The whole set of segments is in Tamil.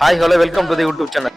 Hi hello welcome to the YouTube channel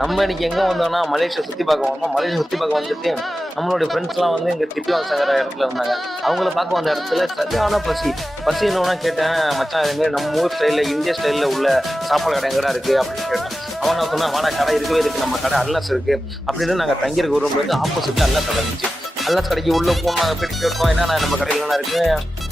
நம்ம இன்னைக்கு எங்க வந்தோம்னா மலேசியா சுத்தி பார்க்க வந்தோம். மலேசியா சுத்தி பார்க்க வந்துட்டு நம்மளுடைய ஃப்ரெண்ட்ஸ்லாம் வந்து இங்க திட்டிவாங்க சங்கர இடத்துல இருந்தாங்க. அவங்கள பார்க்க வந்த இடத்துல சரியான பசி. பசி என்னன்னா கேட்டேன் மச்சான் இது நம்ம ஊர் ஸ்டைலில் இந்திய ஸ்டைல்ல உள்ள சாப்பாடு கடை எங்கடா இருக்கு? அப்படின்னு கேட்டேன். அவன் நான் சொன்னா வாடா கடை இருக்கவே இருக்கு நம்ம கடை அல்லஸ் இருக்கு. அப்படின்னு நாங்க தங்கியிருக்க ரூம்ல வந்து ஆப்போசிட்ல அல்லஸ் கடை இருந்துச்சு. அல்லஸ் கடைக்கு உள்ள போனோம் நாங்க போயிட்டு கேட்டோம் என்ன நம்ம கடையில் என்ன இருக்கு?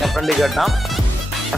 என் ஃப்ரெண்டு கேட்டான்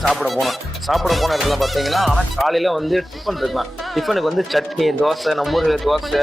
சாப்பிட போனோம். சாப்பிட போன இடத்துல பார்த்தீங்கன்னா ஆனால் காலையில் வந்து டிஃபன் இருக்கலாம் டிஃபனுக்கு வந்து சட்னி தோசை நம்ம ஊரில் தோசை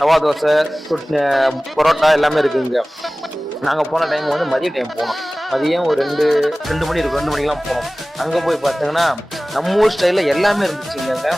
ரவா தோசை பரோட்டா எல்லாமே இருக்குங்க. நாங்கள் போன டைம் வந்து மதிய டைம் போனோம். மதியம் ஒரு ரெண்டு ரெண்டு மணி இருக்கும் ரெண்டு மணிக்கெலாம் போனோம். அங்கே போய் பார்த்தீங்கன்னா நம்ம ஊர் ஸ்டைலில் எல்லாமே இருந்துச்சுங்க. அங்க.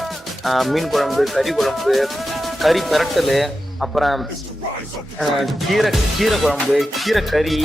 மீன் குழம்பு கறி குழம்பு கறி பெரட்டல் அப்புறம் கீரை கீரை குழம்பு கீரை கறி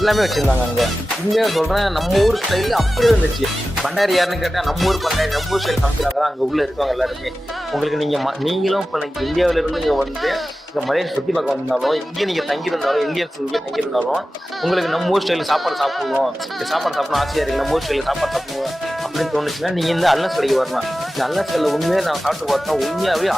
எல்லாமே வச்சுருந்தாங்க அங்கே. இங்கே சொல்கிறேன் நம்ம ஊர் ஸ்டைலில் அப்படியே இருந்துச்சு. பண்டாரி யாருன்னு கேட்டால் நம்ம ஊர் பண்டாரி நம்ம ஊர் சைடு சமைக்கிறாங்க தான் அங்கே உள்ளே இருக்கவங்க எல்லாருமே. உங்களுக்கு நீங்கள் ம- நீங்களும் இப்போ நீங்கள் இருந்து இங்கே வந்து இங்கே மலையை சுற்றி பார்க்க வந்தாலும் இங்கே நீங்கள் தங்கியிருந்தாலும் இந்தியன்ஸ் இங்கே தங்கியிருந்தாலும் உங்களுக்கு நம்ம ஊர் ஸ்டைலில் சாப்பாடு சாப்பிடணும். இந்த சாப்பாடு சாப்பிடணும் ஆசையாக இருக்குது நம்ம ஊர் ஸ்டைலில் சாப்பாடு சாப்பிடணும் அப்படின்னு தோணுச்சுன்னா நீங்கள் இந்த அல்லஸ் கடைக்கு வரலாம். இந்த அல்லஸ் கடையில் உண்மையாக நான் சாப்பிட்டு பார்த்தா உண்மையாகவே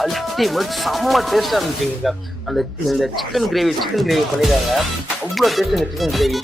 அல்டிமேட் செம்ம டேஸ்ட்டாக இருந்துச்சுங்க. அந்த இந்த சிக்கன் கிரேவி சிக்கன் கிரேவி பண்ணிடுறாங்க அவ்வளோ டேஸ்ட்டுங்க சிக்கன் கிரேவி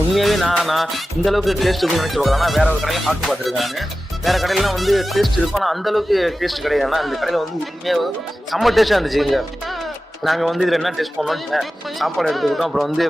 உண்மையாகவே நான் நான் இந்த அளவுக்கு டேஸ்ட் இருக்கும்னு நினச்சி பார்க்கலாம் வேற ஒரு கடையில் சாப்பிட்டு பார்த்துருக்காங்க. வேற கடையிலாம் வந்து டேஸ்ட் இருக்கும் ஆனால் அந்த அளவுக்கு டேஸ்ட் கிடையாது. ஆனால் அந்த கடையில் வந்து உண்மையாக செம்ம டேஸ்ட்டாக இருந்துச்சு இங்கே. நாங்கள் வந்து இதில் என்ன டேஸ்ட் பண்ணோம்னு சாப்பாடு எடுத்துக்கிட்டோம். அப்புறம் வந்து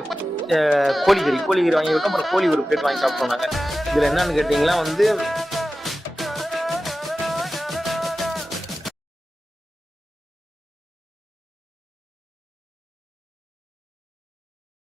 கோழிக்கறி. கோழிக்கறி வாங்கி விட்டோம் அப்புறம் கோழி ஒரு பிளேட் வாங்கி சாப்பிட்டோம் நாங்கள் இதில் என்னன்னு கேட்டிங்கன்னா வந்து